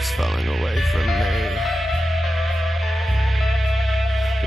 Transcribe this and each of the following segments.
keeps falling away from me.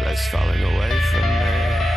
Less falling away from me.